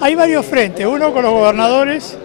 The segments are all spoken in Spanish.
Hay varios frentes, uno con los gobernadores,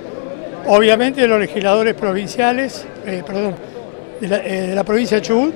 obviamente los legisladores provinciales, eh, perdón, de la, eh, de la, provincia de Chubut,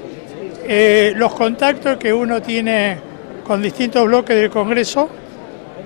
eh, los contactos que uno tiene con distintos bloques del Congreso,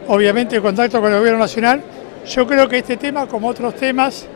obviamente el contacto con el Gobierno Nacional. Yo creo que este tema, como otros temas,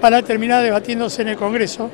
van a terminar debatiéndose en el Congreso.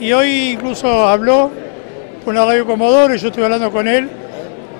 Y hoy incluso habló con la radio Comodoro y yo estuve hablando con él.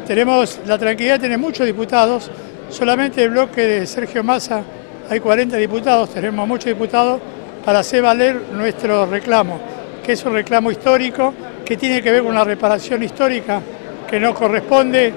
Tenemos la tranquilidad de tener muchos diputados, solamente el bloque de Sergio Massa hay 40 diputados, tenemos muchos diputados para hacer valer nuestro reclamo, que es un reclamo histórico, que tiene que ver con una reparación histórica que nos corresponde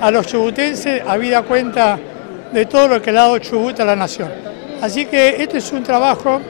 a los chubutenses, a vida cuenta de todo lo que ha dado Chubut a la nación. Así que este es un trabajo,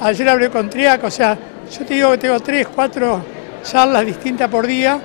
ayer hablé con Triac, o sea, yo te digo que tengo tres, cuatro charlas distintas por día,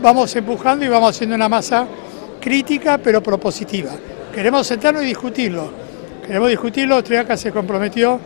vamos empujando y vamos haciendo una masa crítica pero propositiva. Queremos sentarnos y discutirlo. Queremos discutirlo, Triaca se comprometió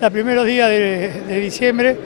los primeros días de, de, diciembre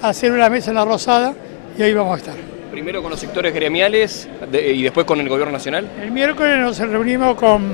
a hacer una mesa en la Rosada y ahí vamos a estar. Primero con los sectores gremiales de, y después con el gobierno nacional. El miércoles nos reunimos con,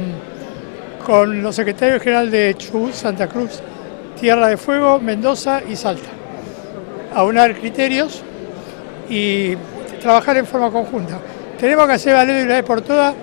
con los secretarios general de Chubut, Santa Cruz, Tierra de Fuego, Mendoza y Salta. A unar criterios y trabajar en forma conjunta. Tenemos que hacer valer de una vez por todas,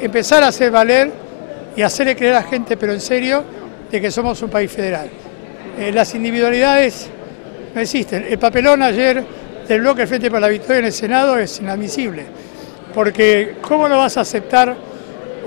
empezar a hacer valer y hacerle creer a la gente, pero en serio, de que somos un país federal. Eh, las individualidades no existen. El papelón ayer del bloque Frente para la Victoria en el Senado es inadmisible, porque ¿cómo no vas a aceptar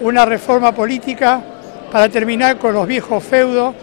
una reforma política para terminar con los viejos feudos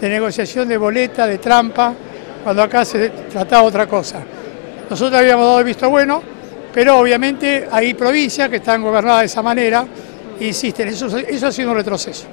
de negociación de boleta, de trampa, cuando acá se trataba otra cosa? Nosotros habíamos dado el visto bueno, pero obviamente hay provincias que están gobernadas de esa manera insisten, eso, eso ha sido un retroceso.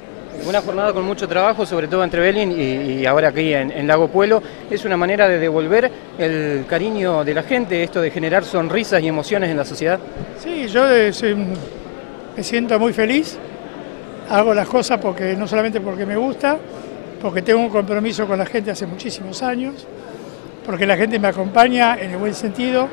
Una jornada con mucho trabajo, sobre todo entre Belín y, y ahora aquí en, en, Lago Pueblo. Es una manera de devolver el cariño de la gente, esto de generar sonrisas y emociones en la sociedad. Sí, yo soy, me siento muy feliz. Hago las cosas porque no solamente porque me gusta, porque tengo un compromiso con la gente hace muchísimos años, porque la gente me acompaña en el buen sentido,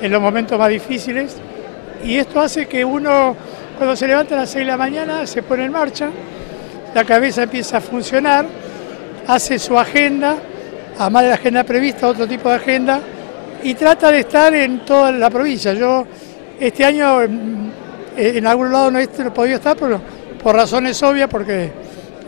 en los momentos más difíciles. Y esto hace que uno, cuando se levanta a las 6 de la mañana, se pone en marcha la cabeza empieza a funcionar, hace su agenda, además de la agenda prevista, otro tipo de agenda, y trata de estar en toda la provincia. Yo este año en algún lado no he podido estar por, por razones obvias, porque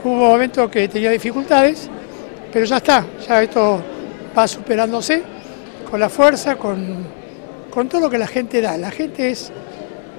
hubo momentos que tenía dificultades, pero ya está, ya esto va superándose con la fuerza, con todo lo que la gente da. La gente es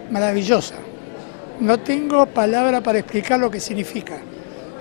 maravillosa. No tengo palabra para explicar lo que significa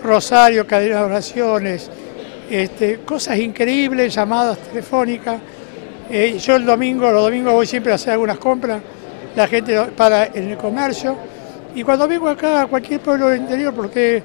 rosario, cadena de oraciones, este, cosas increíbles, llamadas telefónicas. Eh, yo el domingo, los domingos voy siempre a hacer algunas compras, la gente para el comercio. Y cuando vengo acá a cualquier pueblo del interior, porque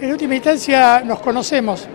en última instancia nos conocemos,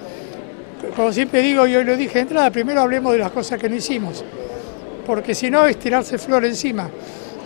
como siempre digo, yo lo dije de entrada, primero hablemos de las cosas que no hicimos, porque si no es tirarse flor encima.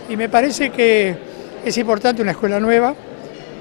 Y me parece que es importante una escuela nueva,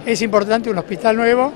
es importante un hospital nuevo,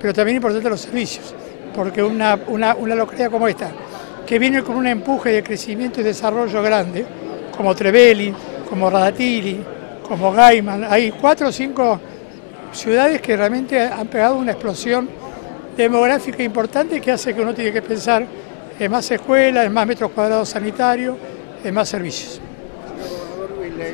pero también importante los servicios, porque una, una, una localidad como esta, que viene con un empuje de crecimiento y desarrollo grande, como Trevelli, como Radatili, como Gaiman, hay cuatro o cinco ciudades que realmente han pegado una explosión demográfica importante que hace que uno tiene que pensar en más escuelas, en más metros cuadrados sanitarios, en más servicios.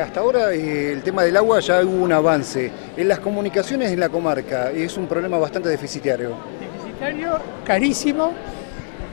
Hasta ahora el tema del agua ya hubo un avance. En las comunicaciones en la comarca es un problema bastante deficitario. Deficitario, carísimo.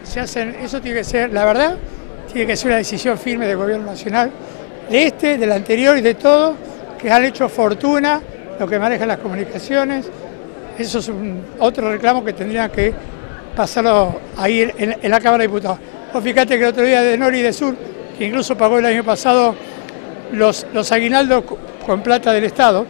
Se hacen, eso tiene que ser, la verdad, tiene que ser una decisión firme del gobierno nacional, de este, del anterior y de todo, que han hecho fortuna lo que manejan las comunicaciones. Eso es otro reclamo que tendrían que pasarlo ahí en, en la Cámara de Diputados. Vos fíjate que el otro día de Nori y de Sur, que incluso pagó el año pasado los, los aguinaldos con plata del Estado,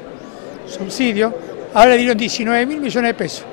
subsidio, ahora dieron 19 mil millones de pesos.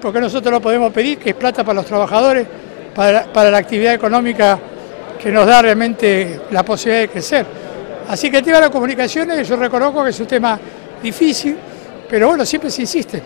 Porque nosotros lo podemos pedir, que es plata para los trabajadores, para, para la actividad económica que nos da realmente la posibilidad de crecer. Así que el tema de las comunicaciones, yo reconozco que es un tema difícil, pero bueno, siempre se insiste.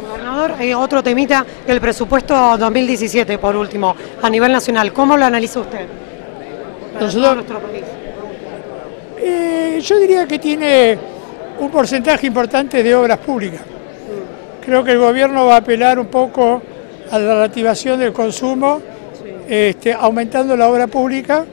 Gobernador, eh, otro temita, el presupuesto 2017, por último, a nivel nacional, ¿cómo lo analiza usted? Para Nosotros, nuestro país. Eh, yo diría que tiene un porcentaje importante de obras públicas. creo que el gobierno va a apelar un poco a la reactivación del consumo, este, aumentando la obra pública.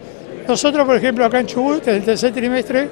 Nosotros, por ejemplo, acá en Chubut, en el tercer trimestre,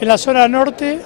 en la zona norte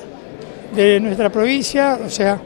de nuestra provincia, o sea,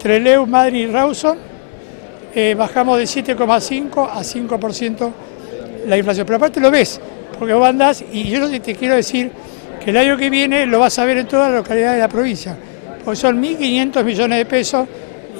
Treleu, Madrid y Rawson, eh, bajamos de 7,5 a 5% la inflación. Pero aparte lo ves, porque vos andás y yo te quiero decir que el año que viene lo vas a ver en todas las localidades de la provincia, porque son 1.500 millones de pesos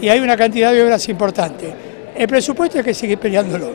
y hay una cantidad de obras importante. El presupuesto hay que seguir peleándolo,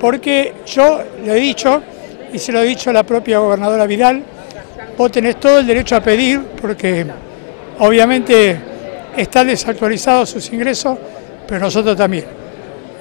porque yo lo he dicho, y se lo he dicho a la propia gobernadora Vidal, vos tenés todo el derecho a pedir, porque obviamente están desactualizados sus ingresos, pero nosotros también.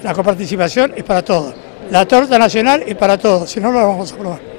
La coparticipación es para todos. La torta nacional es para todos, si no, no vamos a aprobar.